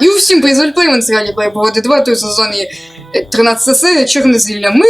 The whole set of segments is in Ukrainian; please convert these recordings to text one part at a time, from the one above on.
І усім призвольплеймен з Ралі Плейбороди 2 той сезон і е, 13 серія Чорне зілля. Ми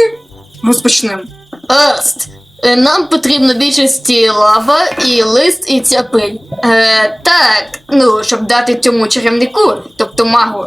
розпочнемо. Аст. Е, Нам потрібно більшості лава і лист і ця пиль. Е, так, ну, щоб дати цьому чарівнику, тобто магу.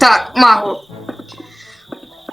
Так, магу.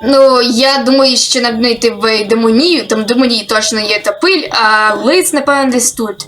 Ну, я думаю, що йти в демонію, там демонії точно є та пиль, а лист, напевно, десь тут.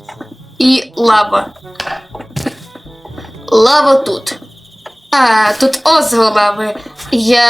І лава. Лава тут. А, тут озеро лави. Я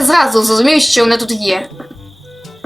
зразу зрозумів, що вона тут є.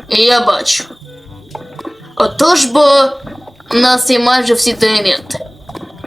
Я бачу. Отож бо у нас є майже всі елементи.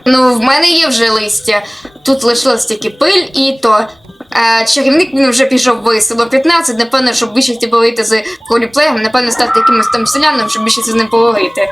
Ну, в мене є вже листя. Тут лишилось тільки пиль і то. А чарівник він вже пішов в 15, напевно, щоб більшості поговорити з коліплеєм, напевно, стати якимось там селяном, щоб більше з ним поговорити.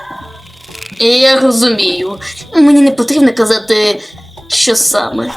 Я розумію. Мені не потрібно казати, що саме.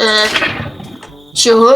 Е, чого?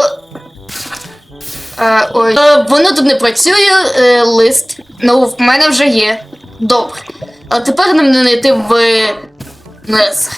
Е, ой. Е, воно тут не працює, е, лист. Ну, в мене вже є. Добре. А тепер нам не знайти в Нес.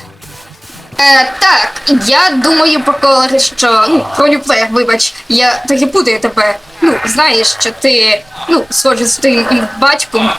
Е, так, я думаю про що. Ну, про люплеєр, вибач, я трохи путаю тебе. Ну, знаєш, що ти, ну, схожий з твоїм батьком.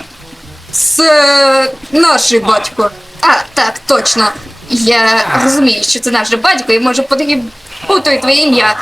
З е, наший батько. А, так, точно. Я розумію, що це наш батько, і може потрібно путаю твоє ім'я.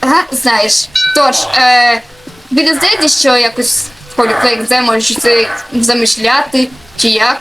Ага, знаєш. Тож, е, біля здається, що якось в полі проєкт може це замишляти, чи як.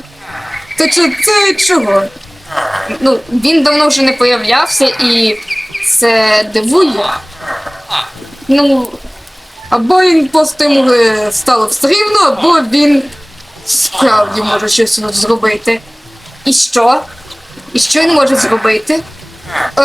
Та чи це чого? Ну, він давно вже не появлявся і це дивує. Ну, Або він просто е, стало все рівно, або він справді може щось зробити. І що? І що він може зробити? Е,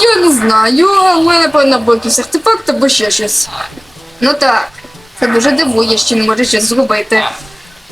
я не знаю, але напевно або якийсь артефакт, або ще щось. Ну так, це дуже дивує, що він може щось зробити.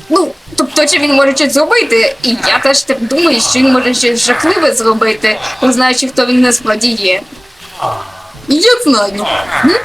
Ну, тобто, чи він може щось зробити, і я теж так думаю, що він може щось жахливе зробити, не знаючи, хто він насправді є. Я знаю.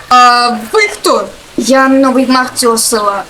А ви хто? Я новий маг цього села.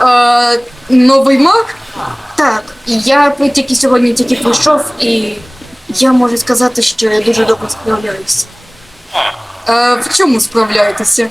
Е, новий маг? Так, я тільки сьогодні тільки прийшов, і я можу сказати, що я дуже добре справляюся. Е, в чому справляєтеся?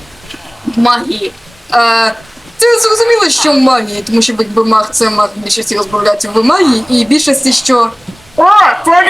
В магії. Е, це зрозуміло, що в магії, тому що якби маг це маг більшості розбавляється в магії, і більшості, що О,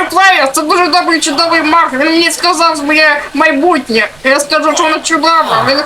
Плеєр, це дуже добрий чудовий маг. Він мені сказав моє майбутнє. Я скажу, що воно чудово. Він,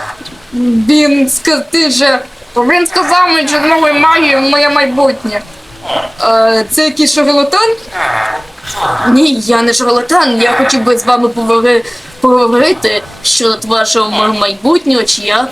він сказати же. він сказав мені, нової магії моє майбутнє. Е, це якийсь шарлатан? Ні, я не шарлатан, я хотів би з вами поговорити щодо вашого майбутнього чи як.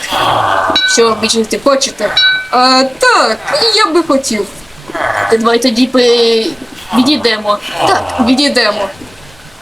Що більше хочете. Е, так, я би хотів. Давай тоді відійдемо. Так, відійдемо.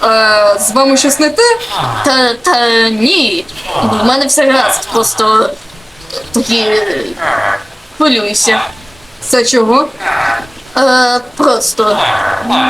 Е, з вами щось не те? Та, та ні. В мене все гаразд, просто е, хвилююся. Це чого? Е, просто.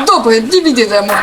Добре, відійдемо.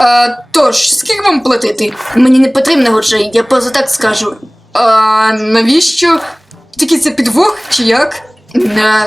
Е, тож, скільки вам платити? Мені не потрібно грошей, я просто так скажу. А навіщо? Тільки це підвох чи як? Не,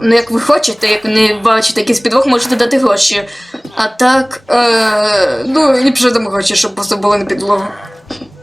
ну як ви хочете, як не бачите якийсь підвох, можете дати гроші. А так. Е, ну, ліпше дамо гроші, щоб просто було на підлогу.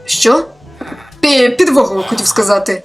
Що? Підвогу, хотів сказати.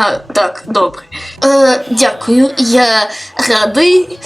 А, так, добре. Е, дякую, я радий.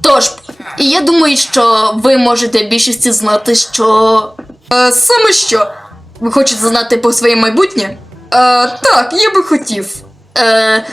Тож, я думаю, що ви можете більшості знати, що. Е, саме що? Ви хочете знати про своє майбутнє? Е, так, я би хотів. Е,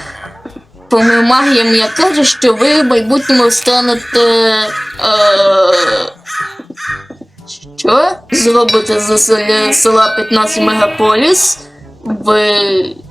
по моїм магія мені каже, що ви в майбутньому станете. Е, що? Зробите з села 15 Мегаполіс. Ви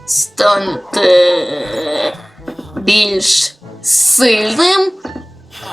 станете більш сильним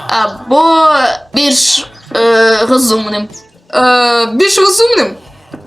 або більш е, розумним. Е, більш розумним?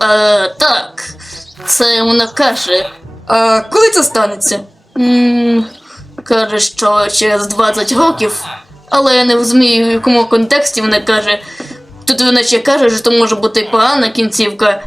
Е, так, це вона каже. Е, коли це станеться? М, Каже, що через 20 років, але я не розумію, в якому контексті вона каже. Тут вона ще каже, що то може бути погана кінцівка.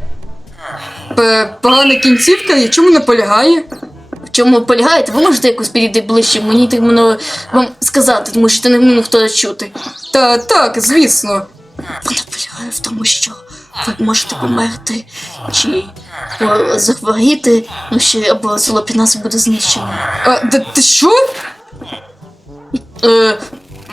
П- Погана кінцівка, і чому не полягає? В чому полягаєте? Ви можете якось підійти ближче, мені так воно вам сказати, тому що це не ну, хто чути. Та так, звісно. Вона полягає в тому, що ви можете померти чи захворіти, ну ще або село під нас буде знищено. А, ти, ти що? Е,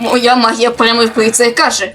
моя магія прямо це і каже. Е,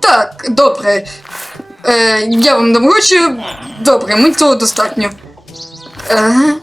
так, добре. Е, я вам гроші. Добре, мені цього достатньо. Ага.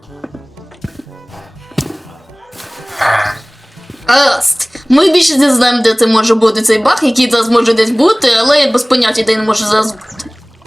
Гаразд. Ми більше не знаємо, де це може бути цей баг, який зараз може десь бути, але я без поняття, де він може зараз бути.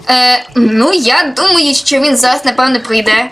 Е, ну, я думаю, що він зараз, напевне, прийде.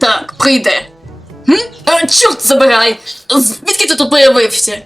Так, прийде. Хм? А, чорт забирай! Звідки ти тут появився?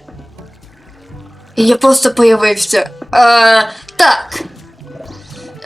Я просто появився. Е, так.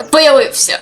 Появився.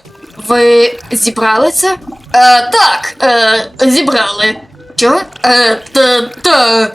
Ви зібрали це? Е, так, е, зібрали. Що? Е, та, та, е,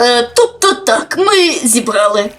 е, тобто так, ми зібрали.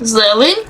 Зелень.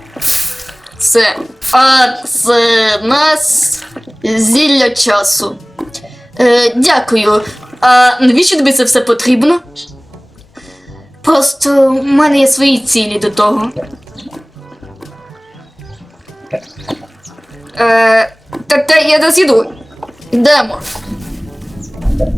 Це. А це нас зілля часу. Е, дякую. А навіщо тобі це все потрібно? Просто в мене є свої цілі до того. Е, та, та я досіду. Йдемо.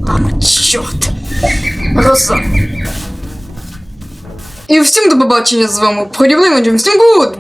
А, чорт. Роза. І всім до побачення з вами. Продівним всім гуд!